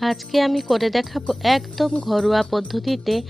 আজকে আমি করে দেখাবো একদম ঘরোয়া পদ্ধতিতে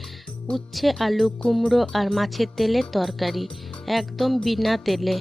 উচ্ছে, আলু, কুমড়ো আর মাছের তেলের তরকারি, একদম বিনা তেলে।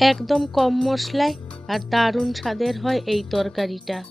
একদম কম মশলায় আর দারুণ স্বাদের হয় এই তরকারিটা।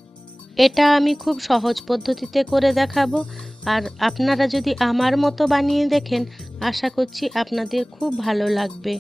এটা আমি খুব সহজ পদ্ধতিতে করে দেখাবো। আর আপনারা যদি আমার মতো বানিয়ে দেখেন, আশা করছি আপনাদের খুব ভালো লাগবে।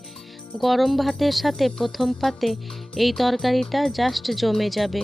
গরম ভাতের সাথে প্রথম পাতে এই তরকারিটা জাস্ট জমে যাবে।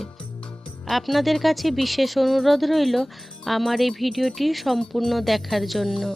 আপনাদের কাছে বিশেষ অনুরোধ রইল আমার এই ভিডিওটি সম্পূর্ণ দেখার জন্য।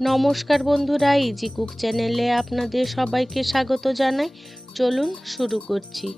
নমস্কার বন্ধুরা ইজি কুক চ্যানেলে আপনাদের সবাইকে স্বাগত জানাই। চলুন শুরু করছি।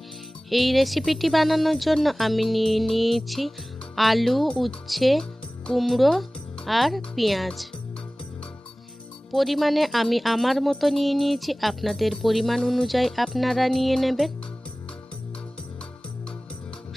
এই রেসিপিটি বানানোর জন্য আমি নিয়ে নিয়েছি আলু, উচ্ছে, কুমড়ো আর পেঁয়াজ। পরিমাণে আমি আমার মতো নিয়ে নিয়েছি। আপনাদের পরিমাণ অনুযায়ী আপনারা নিয়ে নেবেন।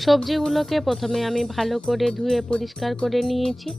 সবজিগুলোকে প্রথমে আমি ভালো করে ধুয়ে পরিষ্কার করে নিয়েছি।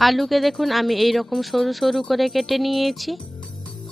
আলুকে দেখুন আমি এই রকম সরু সরু করে কেটে নিয়েছি।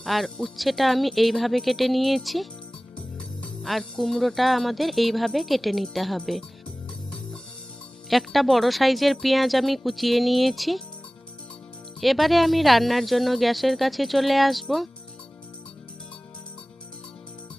আর উচ্ছেটা আমি এইভাবে কেটে নিয়েছি। আর কুমড়োটা আমাদের এইভাবে কেটে নিতে হবে। একটা বড় সাইজের পেঁয়াজ আমি কুচিয়ে নিয়েছি। এবারে আমি রান্নার জন্য গ্যাসের কাছে চলে আসব।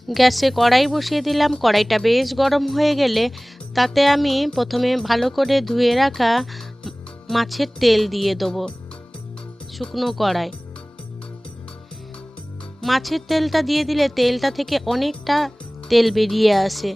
গ্যাসে কড়াই বসিয়ে দিলাম। কড়াইটা বেশ গরম হয়ে গেলে তাতে আমি প্রথমে ভালো করে ধুয়ে রাখা মাছের তেল দিয়ে দেবো শুকনো কড়াই। মাছের তেলটা দিয়ে দিলে তেলটা থেকে অনেকটা তেল বেরিয়ে আসে।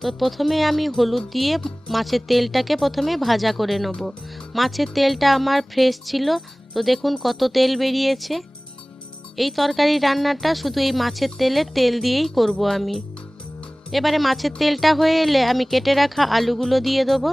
তো প্রথমে আমি হলুদ দিয়ে মাছের তেলটাকে প্রথমে ভাজা করে নেব। মাছের তেলটা আমার ফ্রেশ ছিল, তো দেখুন কত তেল বেরিয়েছে। এই তরকারি রান্নাটা শুধু এই মাছের তেলের তেল দিয়েই করব আমি। এবারে মাছের তেলটা হয়ে এলে আমি কেটে রাখা আলুগুলো দিয়ে দেবো।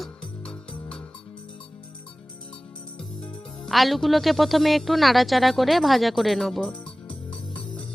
আলুগুলোকে প্রথমে একটু নাড়াচাড়া করে ভাজা করে নেব।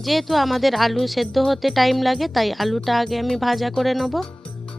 যেহেতু আমাদের আলু সেদ্ধ হতে টাইম লাগে, তাই আলুটা আগে আমি ভাজা করে নেব।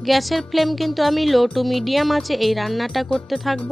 গ্যাসের ফ্লেম কিন্তু আমি লো টু মিডিয়াম আছে, এই রান্নাটা করতে থাকব।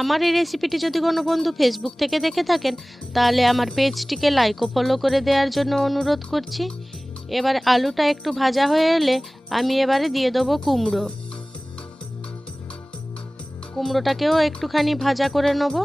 আমার এই রেসিপিটি যদি কোনো বন্ধু ফেসবুক থেকে দেখে থাকেন, তাহলে আমার পেজটিকে লাইক ও ফলো করে দেওয়ার জন্য অনুরোধ করছি। এবার আলুটা একটু ভাজা হয়ে এলে আমি এবারে দিয়ে দেবো কুমড়ো। কুমড়োটাকেও একটুখানি ভাজা করে নেব।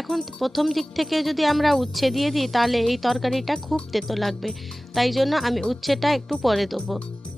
এখন প্রথম দিক থেকে যদি আমরা উচ্ছে দিয়ে দিই, তাহলে এই তরকারিটা খুব তেতো লাগবে। তাই জন্য আমি উচ্ছেটা একটু পরে দেবো।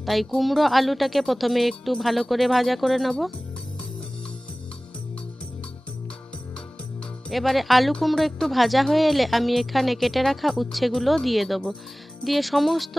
তাই কুমড়ো আলুটাকে প্রথমে একটু ভালো করে ভাজা করে নেব। এবারে আলু কুমড়ো একটু ভাজা হয়ে এলে আমি এখানে কেটে রাখা উচ্ছেগুলো দিয়ে দেবো। দিয়ে সমস্ত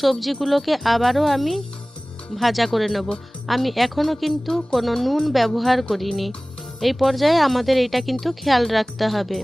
সবজিগুলোকে আবারও আমি ভাজা করে নেব। আমি এখনও কিন্তু কোনো নুন ব্যবহার করিনি। এই পর্যায়ে আমাদের এটা কিন্তু খেয়াল রাখতে হবে।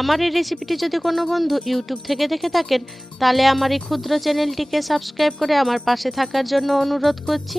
আমার এই রেসিপিটি যদি কোনো বন্ধু ইউটিউব থেকে দেখে থাকেন, তাহলে আমার এই ক্ষুদ্র চ্যানেলটিকে সাবস্ক্রাইব করে আমার পাশে থাকার জন্য অনুরোধ করছি।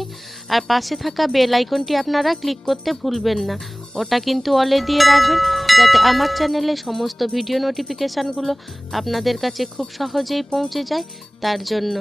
আর পাশে থাকা বেল আইকনটি আপনারা ক্লিক করতে ভুলবেন না। ওটা কিন্তু অলে দিয়ে রাখবেন। যাতে আমার চ্যানেলে সমস্ত ভিডিও নোটিফিকেশানগুলো আপনাদের কাছে খুব সহজেই পৌঁছে যায়, তার জন্য।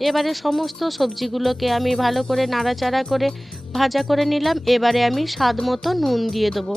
এবারে সমস্ত সবজিগুলোকে আমি ভালো করে নাড়াচাড়া করে ভাজা করে নিলাম। এবারে আমি স্বাদ মতো নুন দিয়ে দেবো।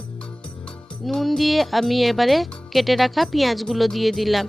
নুন দিয়ে আমি এবারে কেটে রাখা পেঁয়াজগুলো দিয়ে দিলাম।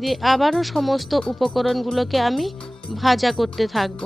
দিয়ে আবারও সমস্ত উপকরণগুলোকে আমি ভাজা করতে থাকব।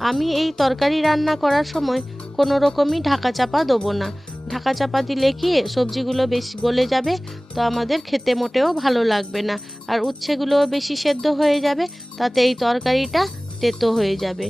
আমি এই তরকারি রান্না করার সময় কোনো রকমই ঢাকা চাপা দেবো না। ঢাকা চাপা দিলে কি সবজিগুলো বেশি গলে যাবে? তো আমাদের খেতে মোটেও ভালো লাগবে না। আর উচ্ছেগুলোও বেশি সেদ্ধ হয়ে যাবে, তাতে এই তরকারিটা তেতো হয়ে যাবে।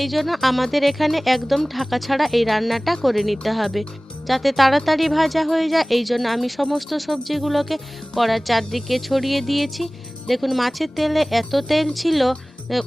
এই জন্য আমাদের এখানে একদম ঢাকা ছাড়া এই রান্নাটা করে নিতে হবে। যাতে তাড়াতাড়ি ভাজা হয়ে যায়, এই জন্য আমি সমস্ত সবজিগুলোকে কড়ার চারদিকে ছড়িয়ে দিয়েছি। দেখুন, মাছের তেলে এত তেল ছিল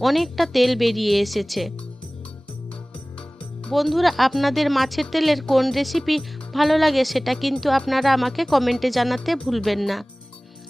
অনেকটা তেল বেরিয়ে এসেছে। বন্ধুরা, আপনাদের মাছের তেলের কোন রেসিপি ভালো লাগে সেটা কিন্তু আপনারা আমাকে কমেন্টে জানাতে ভুলবেন না।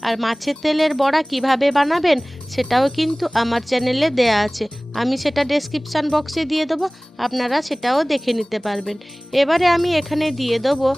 আর মাছের তেলের বড়া কীভাবে বানাবেন সেটাও কিন্তু আমার চ্যানেলে দেয়া আছে। আমি সেটা ডেসক্রিপশান বক্সে দিয়ে দেবো, আপনারা সেটাও দেখে নিতে পারবেন। এবারে আমি এখানে দিয়ে দেবো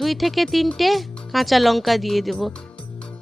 দুই থেকে তিনটে কাঁচা লঙ্কা দিয়ে দেবো।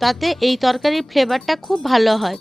তাতে এই তরকারির ফ্লেভারটা খুব ভালো হয়।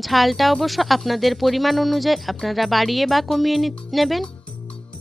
ঝালটা অবশ্য আপনাদের পরিমাণ অনুযায়ী আপনারা বাড়িয়ে বা কমিয়ে নেবেন।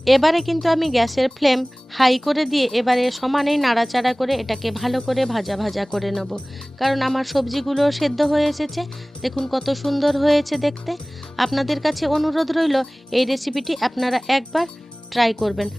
এবারে কিন্তু আমি গ্যাসের ফ্লেম হাই করে দিয়ে এবারে সমানেই নাড়াচাড়া করে এটাকে ভালো করে ভাজা ভাজা করে নেব। কারণ আমার সবজিগুলো সেদ্ধ হয়ে এসেছে। দেখুন কত সুন্দর হয়েছে দেখতে। আপনাদের কাছে অনুরোধ রইল, এই রেসিপিটি আপনারা একবার ট্রাই করবেন।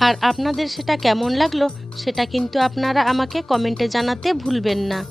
আর আপনাদের সেটা কেমন লাগল, সেটা কিন্তু আপনারা আমাকে কমেন্টে জানাতে ভুলবেন না।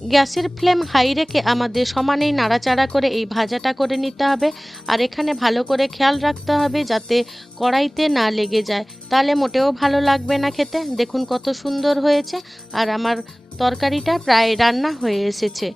গ্যাসের ফ্লেম হাই রেখে আমাদের সমানেই নাড়াচাড়া করে এই ভাজাটা করে নিতে হবে। আর এখানে ভালো করে খেয়াল রাখতে হবে যাতে কড়াইতে না লেগে যায়। তাহলে মোটেও ভালো লাগবে না খেতে। দেখুন কত সুন্দর হয়েছে। আর আমার তরকারিটা প্রায় রান্না হয়ে এসেছে।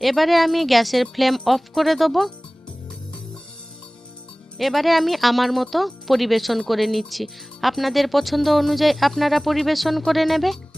এবারে আমি গ্যাসের ফ্লেম অফ করে দেবো। এবারে আমি আমার মতো পরিবেশন করে নিচ্ছি। আপনাদের পছন্দ অনুযায়ী আপনারা পরিবেশন করে নেবে।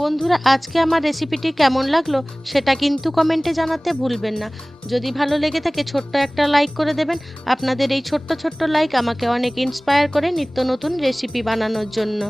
বন্ধুরা, আজকে আমার রেসিপিটি কেমন লাগল সেটা কিন্তু কমেন্টে জানাতে ভুলবেন না। যদি ভালো লেগে থাকে, ছোট্ট একটা লাইক করে দেবেন। আপনাদের এই ছোট্ট ছোট্ট লাইক আমাকে অনেক ইন্সপায়ার করে নিত্য নতুন রেসিপি বানানোর জন্য।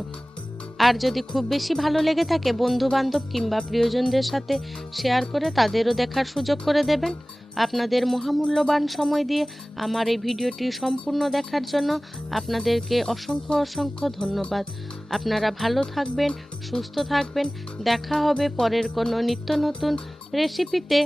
আর যদি খুব বেশি ভালো লেগে থাকে বন্ধু বান্ধব কিংবা প্রিয়জনদের সাথে শেয়ার করে তাদেরও দেখার সুযোগ করে দেবেন। আপনাদের মহামূল্যবান সময় দিয়ে আমার এই ভিডিওটি সম্পূর্ণ দেখার জন্য আপনাদেরকে অসংখ্য অসংখ্য ধন্যবাদ। আপনারা ভালো থাকবেন, সুস্থ থাকবেন। দেখা হবে পরের কোনো নিত্য নতুন রেসিপিতে